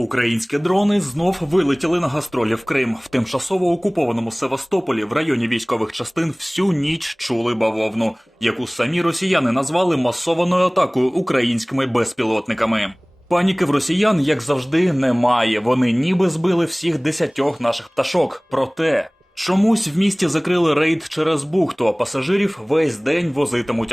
Українські дрони знов вилетіли на гастролі в Крим. В тимчасово окупованому Севастополі в районі військових частин всю ніч чули бавовну, яку самі росіяни назвали масованою атакою українськими безпілотниками. Паніки в росіян, як завжди, немає. Вони ніби збили всіх десятьох наших пташок. Проте чомусь в місті закрили рейд через бухту, а пасажирів весь день возитимуть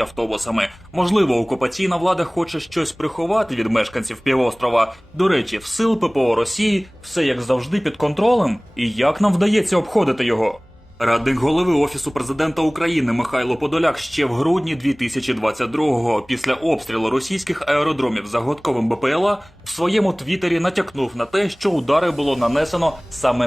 автобусами. Можливо, окупаційна влада хоче щось приховати від мешканців півострова. До речі, в сил ППО Росії все як завжди під контролем. І як нам вдається обходити його? Радник голови Офісу президента України Михайло Подоляк ще в грудні 2022-го, після обстрілу російських аеродромів загадковим БПЛА, в своєму твіттері натякнув на те, що удари було нанесено саме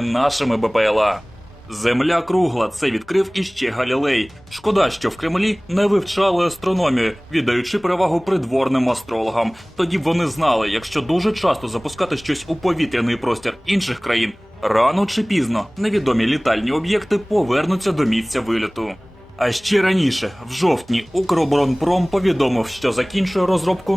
нашими БПЛА. Земля кругла це відкрив іще Галілей. Шкода, що в Кремлі не вивчали астрономію, віддаючи перевагу придворним астрологам. Тоді б вони знали, якщо дуже часто запускати щось у повітряний простір інших країн, рано чи пізно невідомі літальні об'єкти повернуться до місця виліту. А ще раніше, в жовтні, Укроборонпром повідомив, що закінчує розробку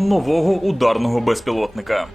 нового ударного безпілотника.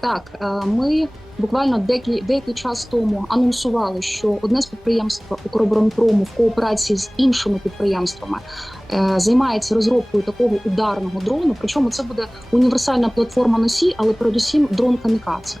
Так, е, ми буквально деякий, деякий час тому анонсували, що одне з підприємств Укроборонпрому в кооперації з іншими підприємствами е, займається розробкою такого ударного дрону. Причому це буде універсальна платформа носій, але передусім дрон камікадзе.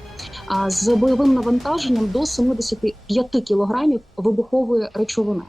З бойовим навантаженням до 75 кілограмів вибухової речовини,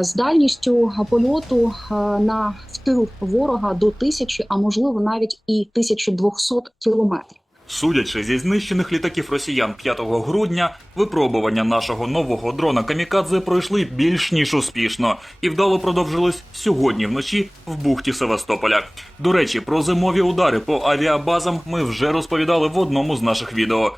з дальністю польоту е, на втил ворога до тисячі, а можливо навіть і 1200 кілометрів. Судячи зі знищених літаків росіян 5 грудня, випробування нашого нового дрона Камікадзе пройшли більш ніж успішно і вдало продовжились сьогодні вночі в бухті Севастополя. До речі, про зимові удари по авіабазам ми вже розповідали в одному з наших відео.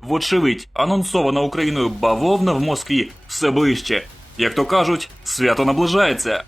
Вочевидь, анонсована Україною бавовна в Москві все ближче. Як то кажуть, свято наближається.